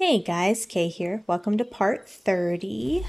Hey guys, Kay here. Welcome to part 30.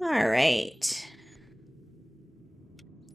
All right.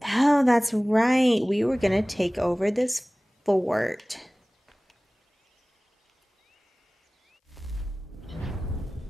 Oh, that's right. We were going to take over this fort.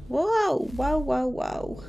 Whoa, whoa, whoa, whoa.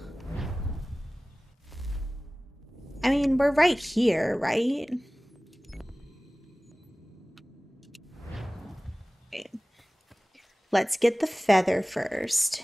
I mean, we're right here, right? Let's get the feather first.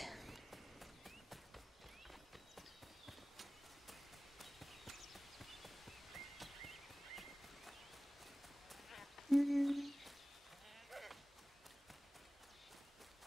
Mm.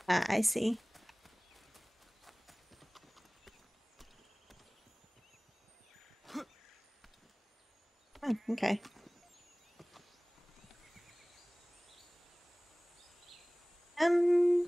Ah, I see. Oh, okay. Um.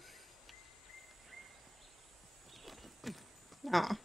Oh.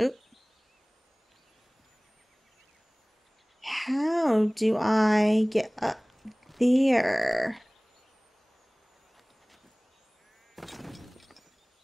Oop. How do I get up there?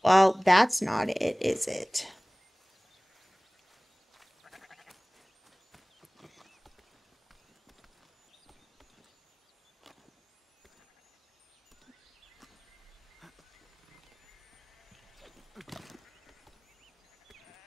Well, that's not it, is it?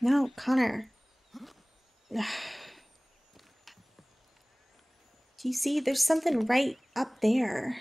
No, Connor. Do you see? There's something right up there.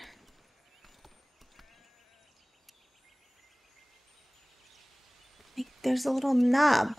Like, there's a little nub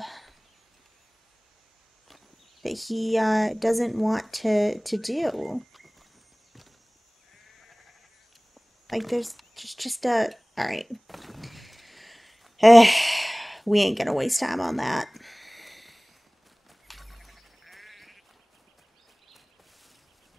that he uh, doesn't want to, to do. Like, there's just, just a... Alright. we ain't gonna waste time on that.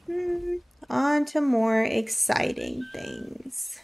Hmm, on to more exciting things.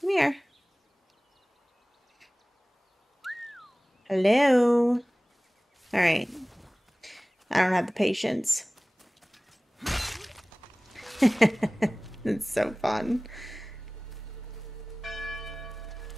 Come here. Hello. All right. I don't have the patience. it's so fun.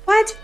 What?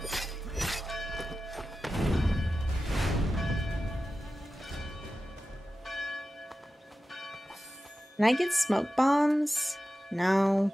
Can I get smoke bombs? No.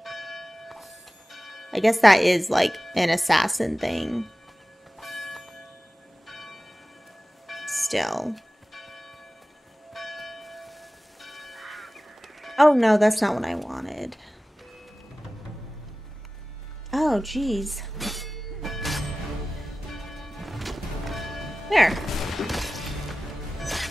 I guess that is like an assassin thing. Still. Oh no, that's not what I wanted. Oh, geez. There.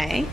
Okay.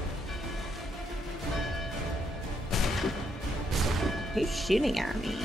Who's shooting at me?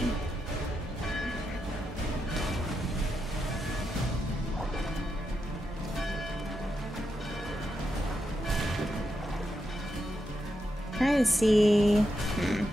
Trying to see. Hmm.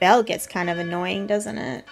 bell gets kind of annoying, doesn't it?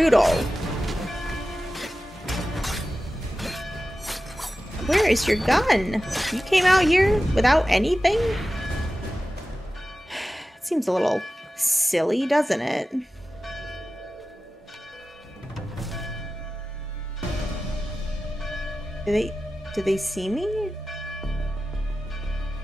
Brutal. Where is your gun? You came out here without anything? It seems a little silly, doesn't it? Do they do they see me?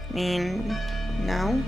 I mean, no.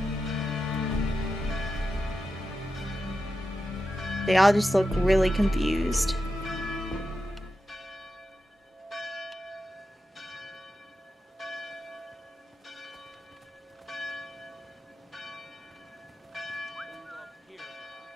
They all just look really confused.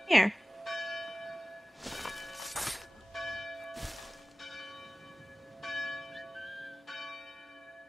Here.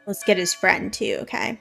Let's get his friend too, okay?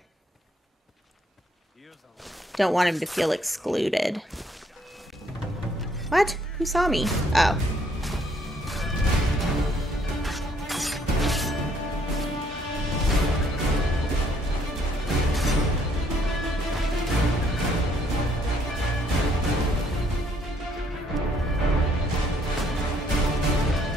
Don't want him to feel excluded. What? Saw me? Oh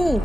Ooh.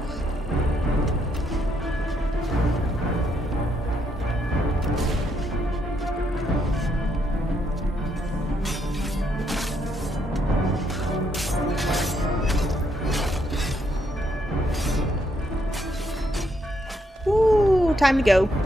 time to go.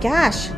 Gosh.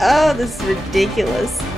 oh, this is ridiculous.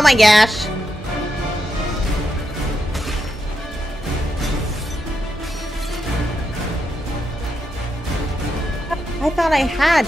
Oh my gosh. I thought I had.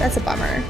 That's a bummer.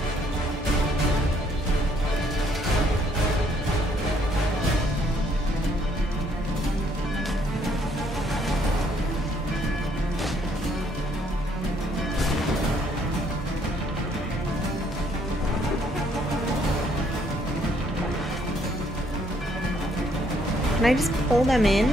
I just pull them in?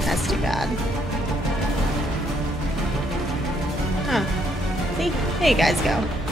That's too bad. Huh. See? There you guys go.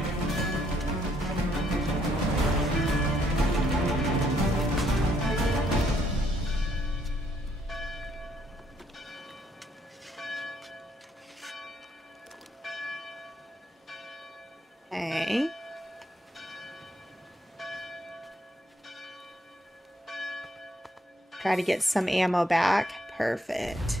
Try to get some ammo back. Perfect.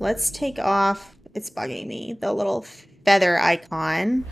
Let's take off, it's bugging me, the little feather icon.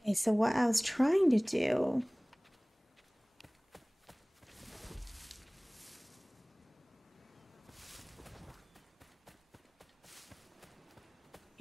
Okay, so what I was trying to do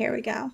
Here we go.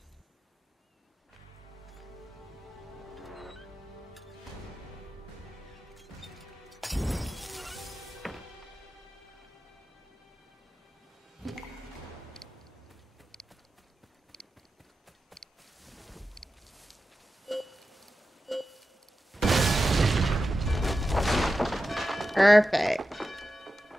Perfect.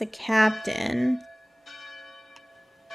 The captain?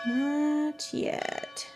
Not yet.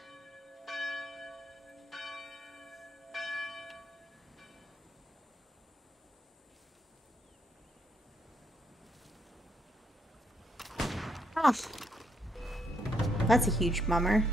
Oh. That's a huge bummer.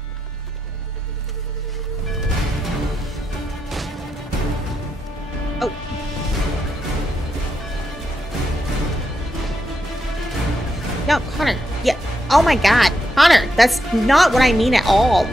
Oh my god. Connor, that's not what I mean at all.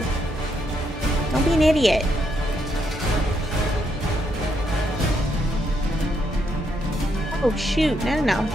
Don't be an idiot. Oh, shoot. No, no, no.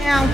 Ow.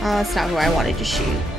Oh, uh, that's not who I wanted to shoot.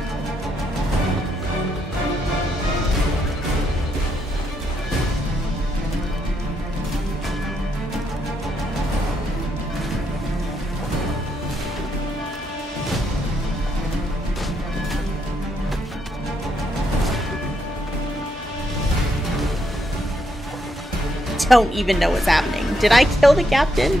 Don't even know what's happening. Did I kill the captain?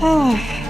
Ah.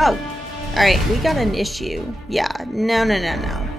oh, alright, we got an issue. Yeah, no, no, no, no.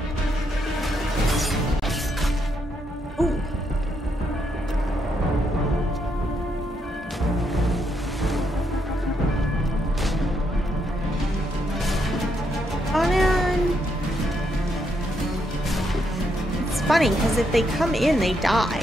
If they come in, they die.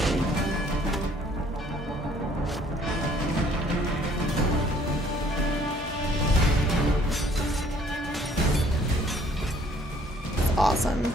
Awesome.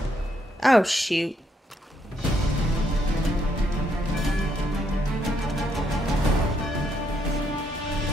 Oh, shoot.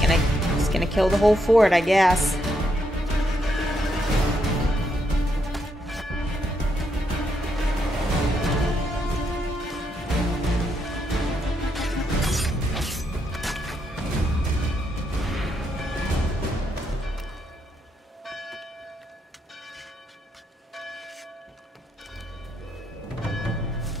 Gonna, just gonna kill the whole fort, I guess.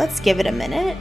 Let's give it a minute.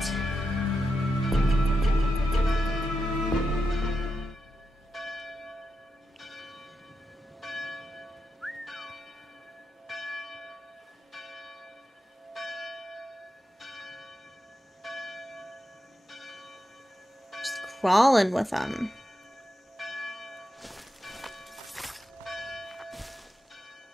Just crawling with them.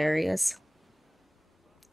Hilarious.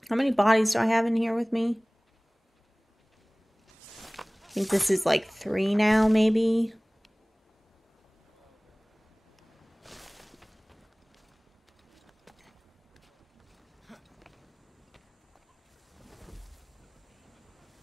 How many bodies do I have in here with me? I think this is like three now, maybe.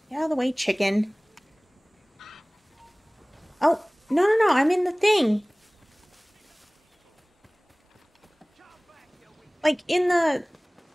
Get out of the way, chicken. Oh, no, no, no, I'm in the thing. Like, in the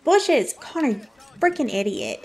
bushes. Connor, freaking idiot.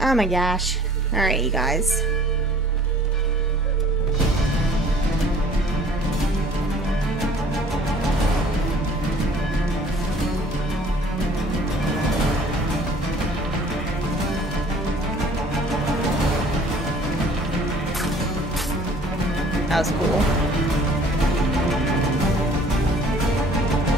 Oh my gosh. Alright, you guys.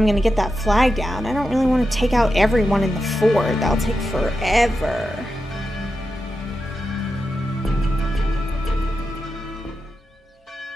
I'm gonna get that flag down. I don't really want to take out everyone in the fort. That'll take forever.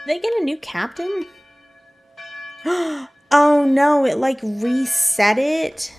They get a new captain? oh no, it like reset it.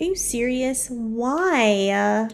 Are you serious? Why?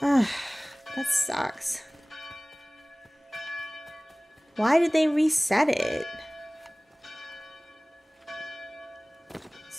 Uh, that sucks. Why did they reset it?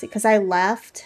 Because I left?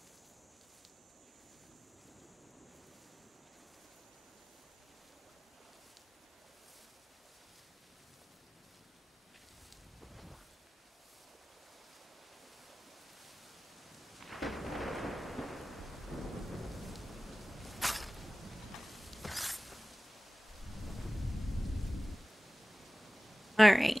Alright.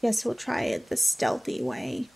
Guess we'll try it the stealthy way.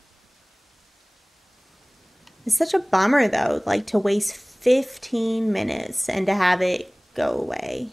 It's such a bummer though, like to waste 15 minutes and to have it go away.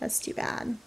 That's too bad.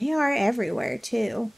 They are everywhere too.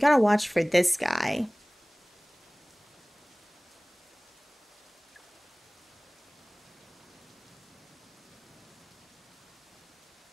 We gotta watch for this guy.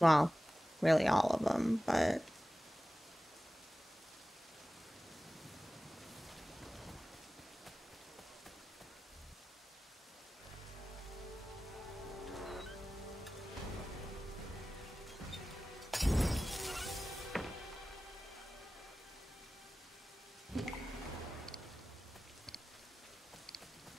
Well, really all of them, but...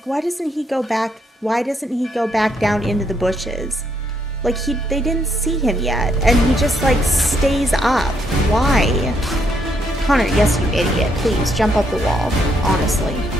Like, why doesn't he go back? Why doesn't he go back down into the bushes? Like, he, they didn't see him yet, and he just, like, stays up. Why? Connor, yes, you idiot. Please, jump up the wall. Honestly.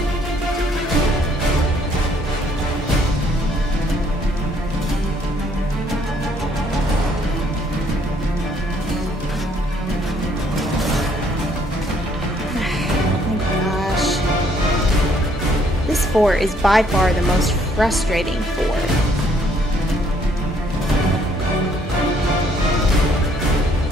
Fort is by far the most frustrating fort.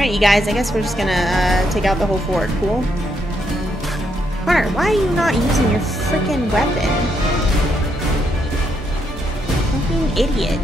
Alright, you guys, I guess we're just gonna uh, take out the whole fort. Cool. Connor, why are you not using your freaking weapon? An idiot.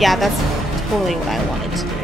Yeah, that's totally what I wanted to do.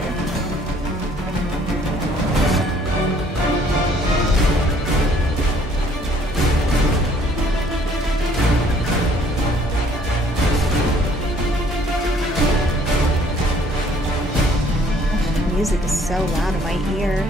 So loud in my ear.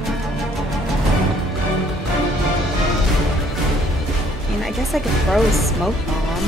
I mean, I guess I could throw a smoke bomb.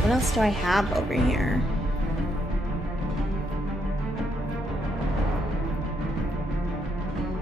What else do I have over here?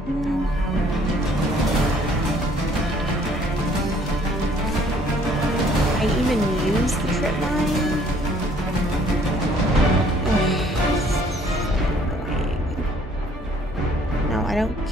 Hmm. I even use the trip line?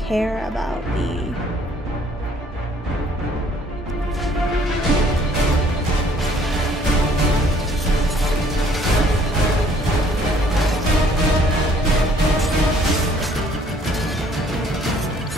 Care about me.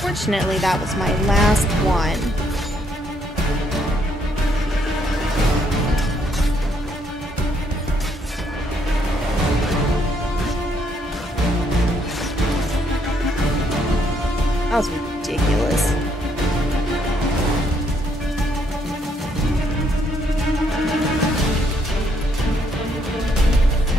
Fortunately, that was my last one.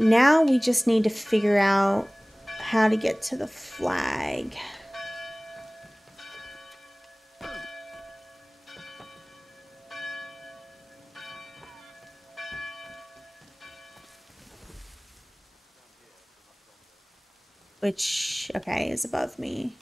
Now we just need to figure out how to get to the flag. Which, okay, is above me.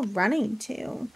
All running to?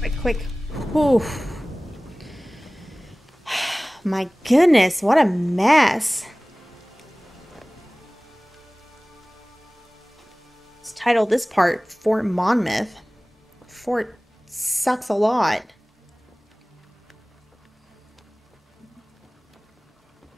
Quick, quick. Oof. My goodness, what a mess. Title this part Fort Monmouth. Fort sucks a lot.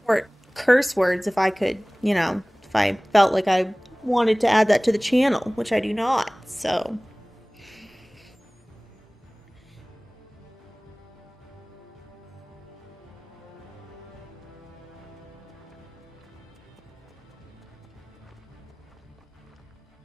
Or curse words if I could, you know, if I felt like I wanted to add that to the channel, which I do not, so.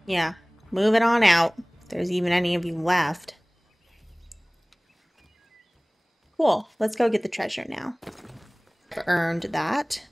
Yeah. Moving on out. If there's even any of you left. Cool. Let's go get the treasure now. Earned that.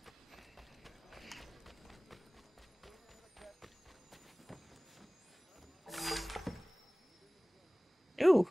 Ooh.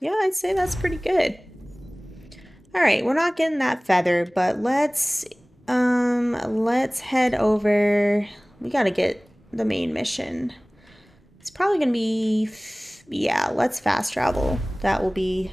Yeah, I'd say that's pretty good. All right, we're not getting that feather, but let's um let's head over. We got to get the main mission. It's probably going to be, yeah, let's fast travel. That will be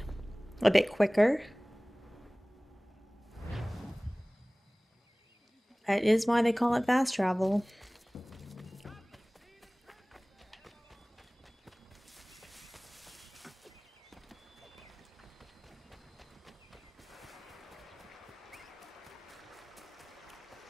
a bit quicker. That is why they call it fast travel.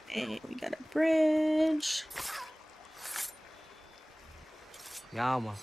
Hey, we got a bridge. Yama.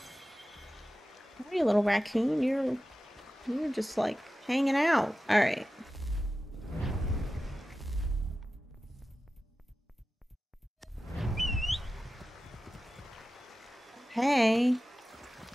Hey, little raccoon, you're you're just like hanging out. All right. Hey.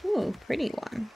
Ooh, pretty one.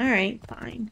Alright, fine.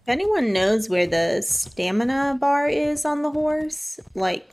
If anyone knows where the stamina bar is on the horse, like,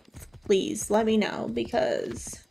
please let me know because...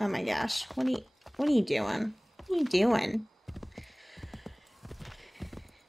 Oh my gosh, what are you, what are you doing? What are you doing?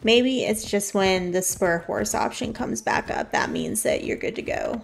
Maybe it's just when the spur horse option comes back up, that means that you're good to go.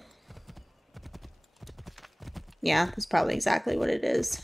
Yeah, that's probably exactly what it is.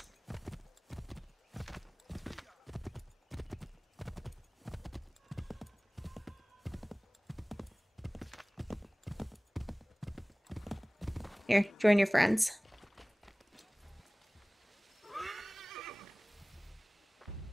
Here, join your friends.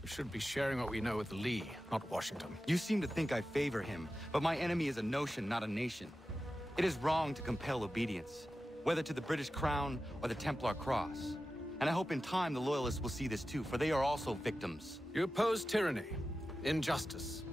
We should be sharing what we know with Lee, not Washington. You seem to think I favor him, but my enemy is a notion, not a nation. It is wrong to compel obedience, whether to the British Crown or the Templar Cross. And I hope in time the Loyalists will see this too, for they are also victims. You oppose tyranny, injustice.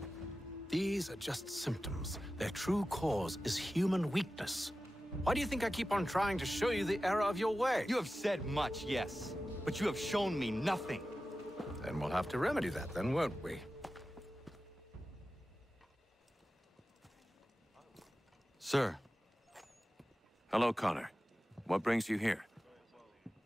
These are just symptoms. Their true cause is human weakness. Why do you think I keep on trying to show you the error of your way? You have said much, yes, but you have shown me nothing. Then we'll have to remedy that then, won't we? Sir. Hello, Connor. What brings you here?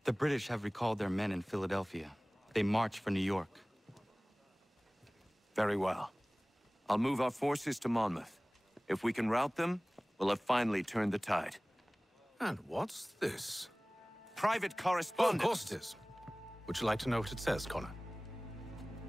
The British have recalled their men in Philadelphia. They march for New York. Very well. I'll move our forces to Monmouth. If we can rout them, we'll have finally turned the tide. And what's this? Private Oh, of correspondence. course it is. Would you like to know what it says, Connor?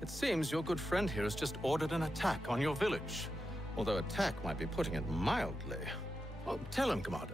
It seems your good friend here has just ordered an attack on your village. Although attack might be putting it mildly. Well, tell him, Commander.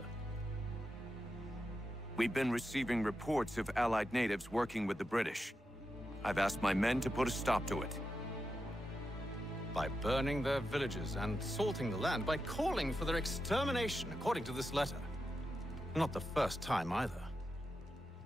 We've been receiving reports of Allied natives working with the British. I've asked my men to put a stop to it. By burning their villages and salting the land, by calling for their extermination, according to this letter. Not the first time either.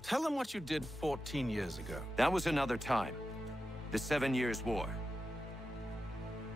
Tell them what you did 14 years ago. That was another time. The Seven Years' War.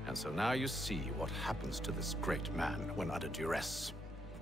And so now you see what happens to this great man when under duress.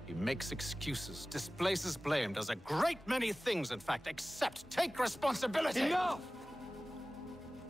He makes excuses, displaces blame, does a great many things, in fact, except take responsibility. Enough!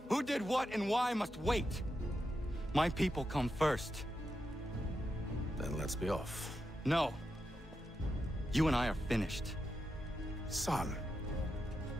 Who did what and why must wait. My people come first. Then let's be off. No. You and I are finished. Son,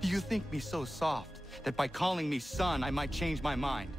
Do you think me so soft that by calling me son, I might change my mind?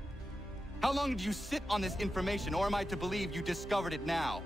How long did you sit on this information, or am I to believe you discovered it now?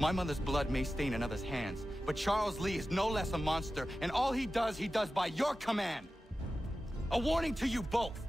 My mother's blood may stain another's hands, but Charles Lee is no less a monster, and all he does, he does by your command. A warning to you both.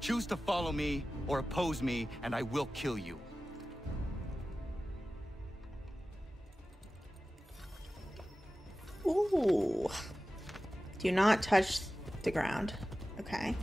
Choose to follow me or oppose me, and I will kill you. Ooh. Do not touch the ground. Okay.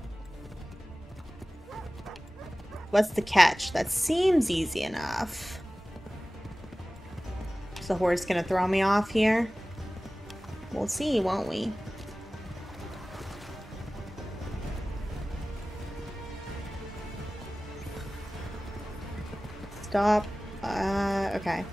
What's the catch? That seems easy enough. Is the horse gonna throw me off here? We'll see, won't we? Stop. Uh, okay.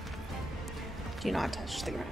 Do not touch the ground.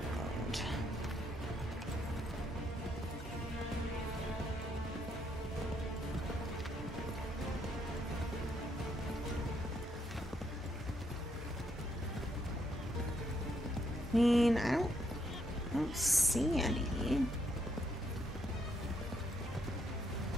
I mean, I don't, I don't see any.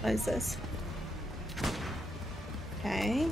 What is this? Okay.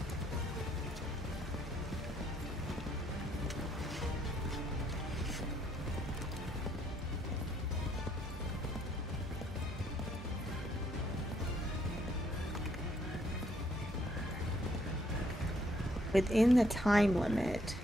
Within the time limit.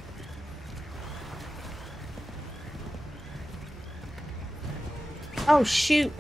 Oh, shoot.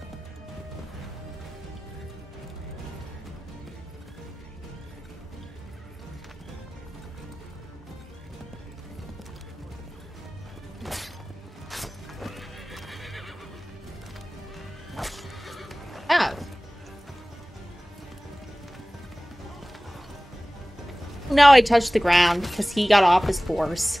No, I touched the ground because he got off his horse.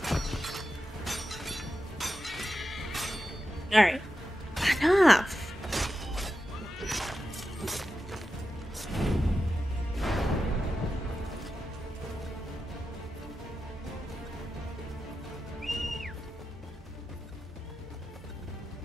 Alright. Enough.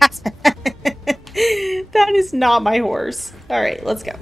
that is not my horse. Alright, let's go.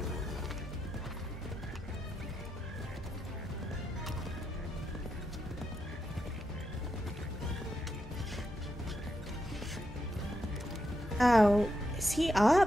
He up?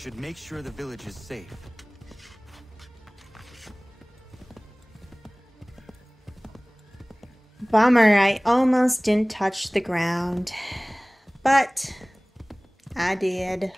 Should make sure the village is safe. Bummer, I almost didn't touch the ground. But I did.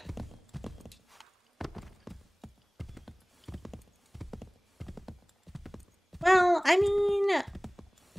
Well, I mean,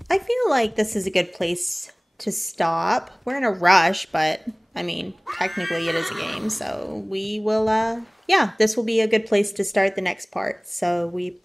I feel like this is a good place to stop. We're in a rush, but I mean, technically it is a game, so we will uh yeah, this will be a good place to start the next part. So we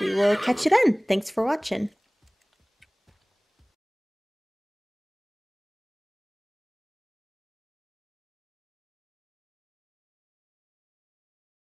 we will catch you then. Thanks for watching.